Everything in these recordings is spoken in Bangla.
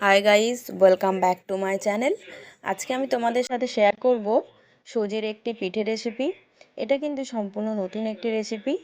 Hi guys welcome back to my channel আজকে আমি তোমাদের সাথে শেয়ার করব সুজির একটি পিঠে রেসিপি এটা কিন্তু সম্পূর্ণ নতুন একটি রেসিপি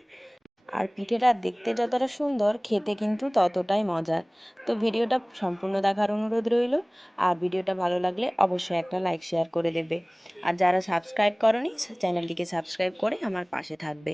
আর পিঠেটা দেখতে যতটা সুন্দর, খেতে কিন্তু ততটাই মজার। তো ভিডিওটা সম্পূর্ণ দেখার অনুরোধ রইল। আর ভিডিওটা ভালো লাগলে অবশ্যই একটা লাইক শেয়ার করে দেবে। আর যারা সাবস্ক্রাইব করনি চ্যানেলটিকে সাবস্ক্রাইব করে আমার পাশে থাকবে।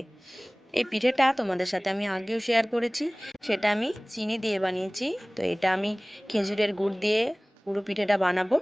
এই পিঠেটা তোমাদের সাথে আমি আগেও শেয়ার করেছি। সেটা আমি চিনি দিয়ে বানিয়েছি। তো এটা আমি খেজুরের গুড় দিয়ে পুরো পিঠেটা বানাবো।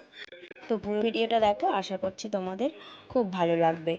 তো পুরো ভিডিওটা দেখো, আশা করছি তোমাদের খুব ভালো লাগবে।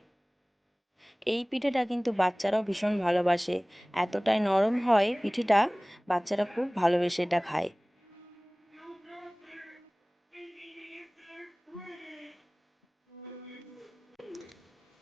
এই পিঠেটা কিন্তু বাচ্চারাও ভীষণ ভালোবাসে। এতটাই নরম হয় পিঠেটা, বাচ্চারা খুব ভালোবেসে এটা খায়।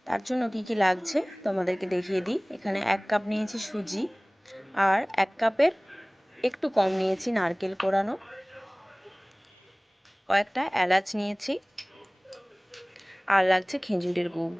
তার জন্য কি কি লাগছে তোমাদেরকে দেখিয়ে দিই। এখানে এক কাপ নিয়েছি সুজি আর এক কাপের একটু কম নিয়েছি নারকেল কোরানো। কয়েকটা এলাচ নিয়েছি আর লাগছে খেজুরের গুড়।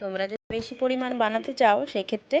তোমরা যদি বেশি পরিমাণ বানাতে চাও, সেক্ষেত্রে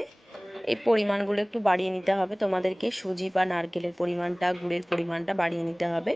এই পরিমাণগুলো একটু বাড়িয়ে নিতে হবে। তোমাদেরকে সুজি বা নারকেলের পরিমাণটা, গুড়ের পরিমাণটা বাড়িয়ে নিতে হবে।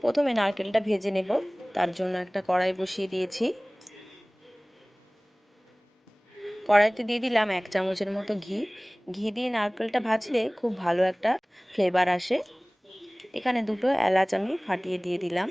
প্রথমে নারকেলটা ভেজে নেব। তার জন্য একটা কড়াই বসিয়ে দিয়েছি। কড়াইতে দিয়ে দিলাম এক চামচের মতো ঘি। ঘি দিয়ে নারকেলটা ভাজলে খুব ভালো একটা ফ্লেভার আসে। এখানে দুটো এলাচ আমি ফাটিয়ে দিয়ে দিলাম।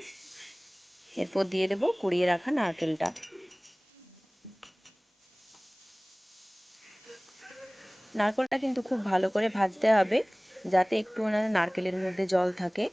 এরপর দিয়ে দেবো কুড়িয়ে রাখা নারকেলটা। নারকেলটা কিন্তু খুব ভালো করে ভাজতে হবে, যাতে একটু নারকেলের মধ্যে জল থাকে।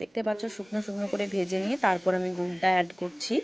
দেখতে পাচ্ছ শুকনো শুকনো করে ভেজে নিয়ে তারপর আমি গুড়টা অ্যাড করছি।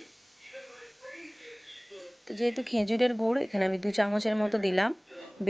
যেহেতু খেজুরের গুড়, এখানে আমি দু চামচের মতো দিলাম।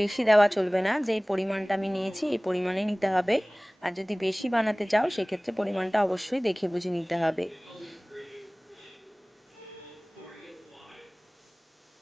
বেশি দেওয়া চলবে না, যেই পরিমাণটা আমি নিয়েছি এই পরিমাণে নিতে হবে। আর যদি বেশি বানাতে চাও, সেক্ষেত্রে পরিমাণটা অবশ্যই দেখে বুঝে নিতে হবে।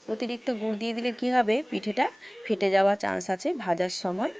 অতিরিক্ত গুড় দিয়ে দিলে কি হবে? পিঠেটা ফেটে যাওয়ার চান্স আছে ভাজার সময়।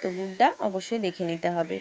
তো গুড়টা অবশ্যই দেখে নিতে হবে।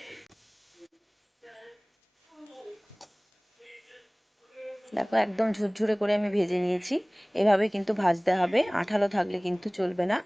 দেখো, একদম ঝুরঝুরে করে আমি ভেজে নিয়েছি। এভাবে কিন্তু ভাজতে হবে। আঠালো থাকলে কিন্তু চলবে না।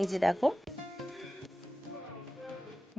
এই যে দেখো,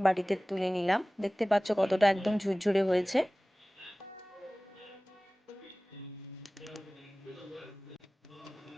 বাটিতে তুলে নিলাম। দেখতে পাচ্ছ কতটা একদম ঝুরঝুরে হয়েছে।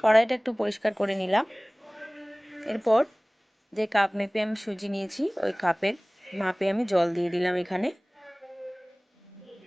কড়াইটা একটু পরিষ্কার করে নিলাম। এরপর যে কাপ মেপে আমি সুজি নিয়েছি, ওই কাপের মাপে আমি জল দিয়ে দিলাম এখানে।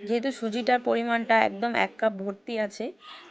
যেহেতু সুজিটার পরিমাণটা একদম এক কাপ ভর্তি আছে,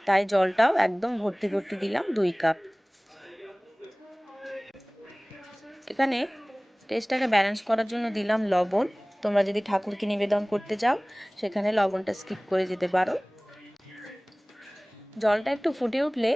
তাই জলটাও একদম ভর্তি ভর্তি দিলাম দুই কাপ। এখানে টেস্টটাকে ব্যালেন্স করার জন্য দিলাম লবণ। তোমরা যদি ঠাকুরকে নিবেদন করতে চাও, সেখানে লবণটা স্কিপ করে যেতে পারো। জলটা একটু ফুটে উঠলে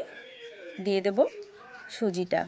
দিয়ে দেব সুজিটা।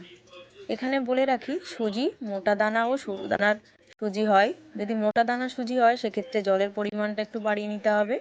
এখানে বলে রাখি, সুজি মোটা দানা ও সরু দানার সুজি হয়। যদি মোটা দানা সুজি হয়, সেক্ষেত্রে জলের পরিমাণটা একটু বাড়িয়ে নিতে হবে।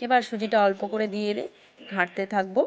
এবার সুজিটা অল্প করে দিয়ে ঘাঁটতে থাকব।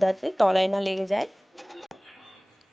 যাতে তলায় না লেগে যায়।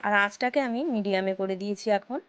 আর আঁচটাকে আমি মিডিয়ামে করে দিয়েছি এখন।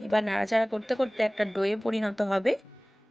এবার নাড়াচাড়া করতে করতে একটা ডোয়ে পরিণত হবে।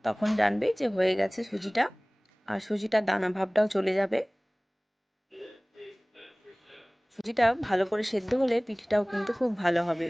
তখন জানবে যে হয়ে গেছে সুজিটা। আর সুজিটার দানা ভাবটাও চলে যাবে। সুজিটা ভালো করে সেদ্ধ হলে পিঠেটাও কিন্তু খুব ভালো হবে।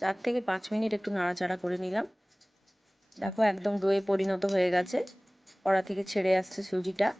চার থেকে পাঁচ মিনিট একটু নাড়াচাড়া করে নিলাম। দেখো একদম ডোয়ে পরিণত হয়ে গেছে। কড়া থেকে ছেড়ে আসছে সুজিটা।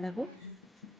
দেখো,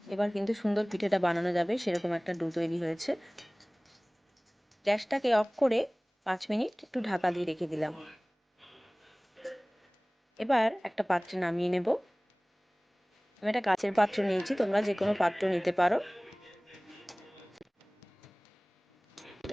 এবার কিন্তু সুন্দর পিঠেটা বানানো যাবে, সেরকম একটা ডো তৈরি হয়েছে। গ্যাসটাকে অফ করে পাঁচ মিনিট একটু ঢাকা দিয়ে রেখে দিলাম। এবার একটা পাত্রে নামিয়ে নেব। আমি একটা কাচের পাত্র নিয়েছি, তোমরা যে কোনো পাত্র নিতে পারো।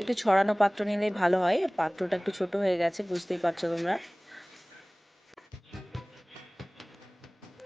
একটু ছড়ানো পাত্র নিলেই ভালো হয় পাত্রটা একটু ছোট হয়ে গেছে, বুঝতেই পারছ তোমরা।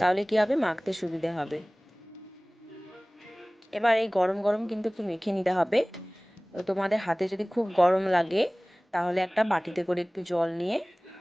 তাহলে কি হবে? মাখতে সুবিধে হবে। এবার এই গরম গরম কিন্তু একটু মেখে নিতে হবে। তোমাদের হাতে যদি খুব গরম লাগে, তাহলে একটা বাটিতে করে একটু জল নিয়ে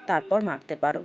তারপর মাখতে পারো।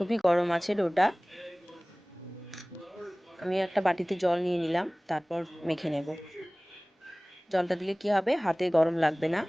খুবই গরম আছে ডোটা। আমি একটা বাটিতে জল নিয়ে নিলাম, তারপর মেখে নেব। জলটা দিলে কি হবে? হাতে গরম লাগবে না।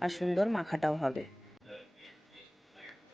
আর সুন্দর মাখাটাও হবে।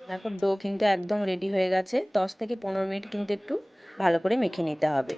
দেখো, ডো কিন্তু একদম রেডি হয়ে গেছে। দশ থেকে পনেরো মিনিট কিন্তু একটু ভালো করে মেখে নিতে হবে।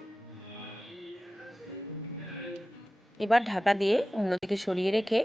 এবার ঢাকা দিয়ে অন্যদিকে সরিয়ে রেখে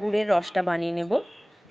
গুড়ের রসটা বানিয়ে নেব।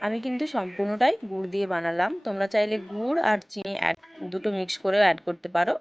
আমি কিন্তু সম্পূর্ণটাই গুড় দিয়ে বানালাম। তোমরা চাইলে গুড় আর চিনি অ্যাড দুটো মিক্স করেও অ্যাড করতে পারো।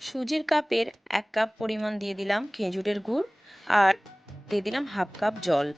সুজির কাপের এক কাপ পরিমাণ দিয়ে দিলাম খেজুরের গুড় আর দিয়ে দিলাম হাফ কাপ জল।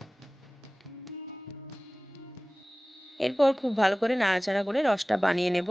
এরপর খুব ভালো করে নাড়াচাড়া করে রসটা বানিয়ে নেব।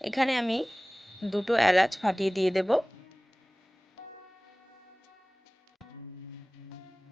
এখানে আমি দুটো এলাচ ফাটিয়ে দিয়ে দেব।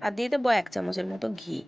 আর দিয়ে দেবো এক চামচের মতো ঘি।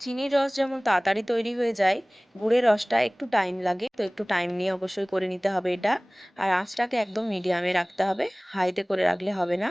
চিনির রস যেমন তাড়াতাড়ি তৈরি হয়ে যায়, গুড়ের রসটা একটু টাইম লাগে, তো একটু টাইম নিয়ে অবশ্যই করে নিতে হবে এটা। আর আঁচটাকে একদম মিডিয়ামে রাখতে হবে, হাইতে করে রাখলে হবে না।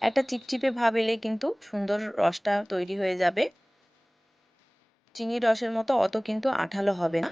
একটা চিপচিপে ভাব এলে কিন্তু সুন্দর রসটা তৈরি হয়ে যাবে। চিনির রসের মতো অত কিন্তু আঠালো হবে না।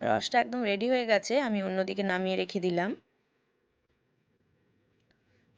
রসটা একদম রেডি হয়ে গেছে, আমি অন্যদিকে নামিয়ে রেখে দিলাম।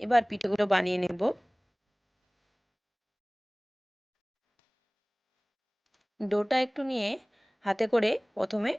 এবার পিঠেগুলো বানিয়ে নেব। ডোটা একটু নিয়ে হাতে করে প্রথমে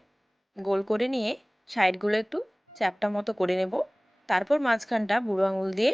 গোল করে নিয়ে সাইডগুলো একটু চ্যাপটা মতো করে নেব। তারপর মাঝখানটা বুড়ো আঙুল দিয়ে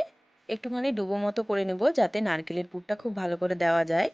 একটুখানি ডুবো মতো করে নেব যাতে নারকেলের পুরটা খুব ভালো করে দেওয়া যায়।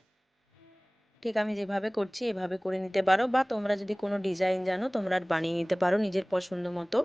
ঠিক আমি যেভাবে করছি, এভাবে করে নিতে পারো। বা তোমরা যদি কোনো ডিজাইন জানো, তোমরা বানিয়ে নিতে পারো নিজের পছন্দ মতো।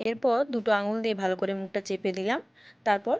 এরপর দুটো আঙুল দিয়ে ভালো করে মুখটা চেপে দিলাম। তারপর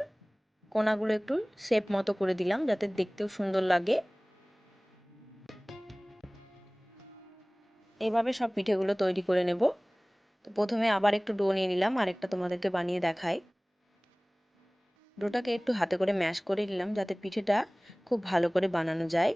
কোনাগুলো একটু শেপ মতো করে দিলাম, যাতে দেখতেও সুন্দর লাগে। এভাবে সব পিঠেগুলো তৈরি করে নেব। তো প্রথমে আবার একটু ডো নিয়ে নিলাম, আরেকটা তোমাদেরকে বানিয়ে দেখাই। ডোটাকে একটু হাতে করে ম্যাশ করে নিলাম যাতে পিঠেটা খুব ভালো করে বানানো যায়।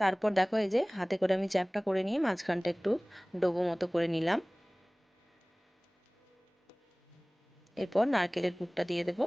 তারপর দেখো এই যে হাতে করে আমি চ্যাপটা করে নিয়ে মাঝখানটা একটু ডোবো মতো করে নিলাম। এরপর নারকেলের পুরটা দিয়ে দেব।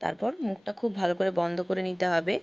তারপর মুখটা খুব ভালো করে বন্ধ করে নিতে হবে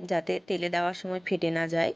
যাতে তেলে দেওয়ার সময় ফেটে না যায়।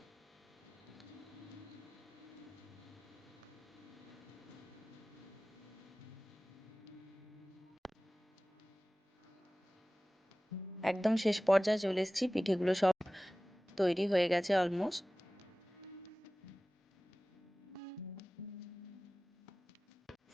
একদম শেষ পর্যায়ে চলে এসেছি। পিঠেগুলো সব তৈরি হয়ে গেছে অলমোস্ট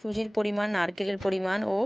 সুজির পরিমাণ, নারকেলের পরিমাণ ও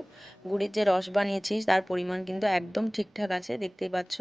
গুড়ের যে রস বানিয়েছি, তার পরিমাণ কিন্তু একদম ঠিকঠাক আছে, দেখতেই পাচ্ছ।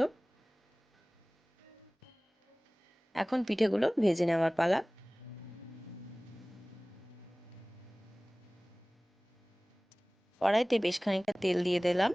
এখন পিঠেগুলো ভেজে নেওয়ার পালা। কড়াইতে বেশ খানিকটা তেল দিয়ে দিলাম।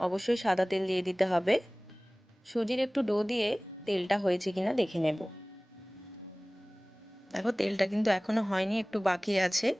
অবশ্যই সাদা তেল দিয়ে দিতে হবে। সুজির একটু ডো দিয়ে তেলটা হয়েছে কিনা দেখে নেব। দেখো, তেলটা কিন্তু এখনও হয়নি, একটু বাকি আছে।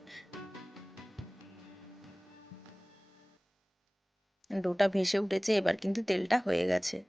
ডোটা ভেসে উঠেছে, এবার কিন্তু তেলটা হয়ে গেছে।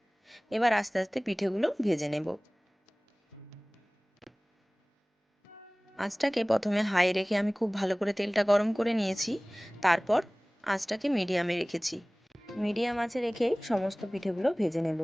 এবার আস্তে আস্তে পিঠেগুলো ভেজে নেব। আঁচটাকে প্রথমে হাই রেখে আমি খুব ভালো করে তেলটা গরম করে নিয়েছি। তারপর আঁচটাকে মিডিয়ামে রেখেছি। মিডিয়াম আঁচে রেখে সমস্ত পিঠেগুলো ভেজে নেব।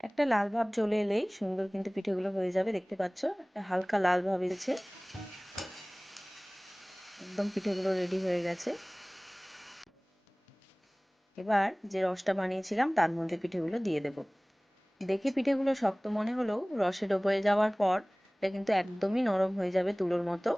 একটা লাল ভাব চলে এলেই সুন্দর কিন্তু পিঠেগুলো হয়ে যাবে, দেখতে পাচ্ছ? হালকা লাল ভাব এসেছে। একদম পিঠেগুলো রেডি হয়ে গেছে। এবার যে রসটা বানিয়েছিলাম, তার মধ্যে পিঠেগুলো দিয়ে দেব। দেখে পিঠেগুলো শক্ত মনে হলেও রসে ডোবে যাওয়ার পর এটা কিন্তু একদমই নরম হয়ে যাবে তুলোর মতো।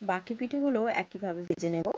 বাকি পিঠেগুলো একইভাবে ভেজে নেব।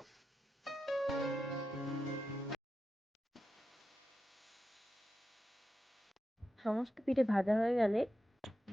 সমস্ত পিঠে ভাজা হয়ে গেলে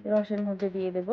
রসের মধ্যে দিয়ে দেব।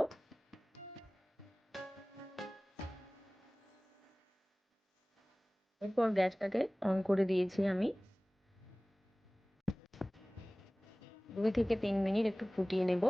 পর গ্যাসটাকে অন করে দিয়েছি আমি। দুই থেকে তিন মিনিট একটু ফুটিয়ে নেব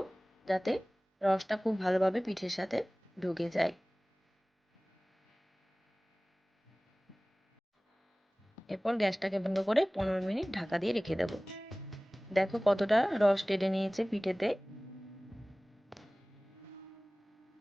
যাতে রসটা খুব ভালোভাবে পিঠের সাথে ঢুকে যায়। এরপর গ্যাসটাকে বন্ধ করে পনেরো মিনিট ঢাকা দিয়ে রেখে দেব। দেখো কতটা রস টেনে নিয়েছে পিঠেতে।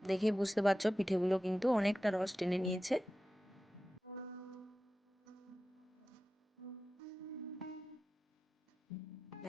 দেখে বুঝতে পারছ পিঠেগুলো কিন্তু অনেকটা রস টেনে নিয়েছে।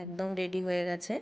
একদম রেডি হয়ে গেছে।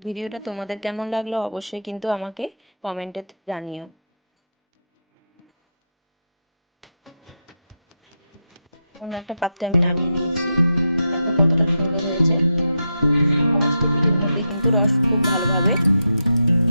ভিডিওটা তোমাদের কেমন লাগল অবশ্যই কিন্তু আমাকে কমেন্টে জানিও। অন্য একটা পাত্রে আমি নামিয়ে নিয়েছি দেখো কতটা সুন্দর হয়েছে। সমস্ত পিঠের মধ্যে কিন্তু রস খুব ভালোভাবে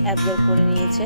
অ্যাবজর্ব করে নিয়েছে।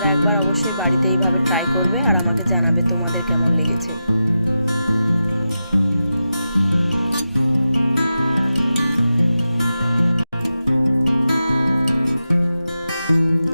তোমরা একবার অবশ্যই বাড়িতে এইভাবে ট্রাই করবে আর আমাকে জানাবে তোমাদের কেমন লেগেছে।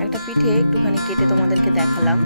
একটা পিঠে একটুখানি কেটে তোমাদেরকে দেখালাম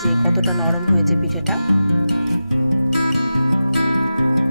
যে কতটা নরম হয়েছে পিঠেটা।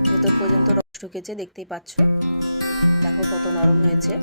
ভেতর পর্যন্ত রস ঢুকেছে, দেখতেই পাচ্ছ। দেখো কত নরম হয়েছে।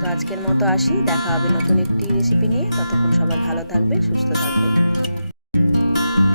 তো আজকের মতো আসি, দেখা হবে নতুন একটি রেসিপি নিয়ে। ততক্ষণ সবাই ভালো থাকবে, সুস্থ থাকবে।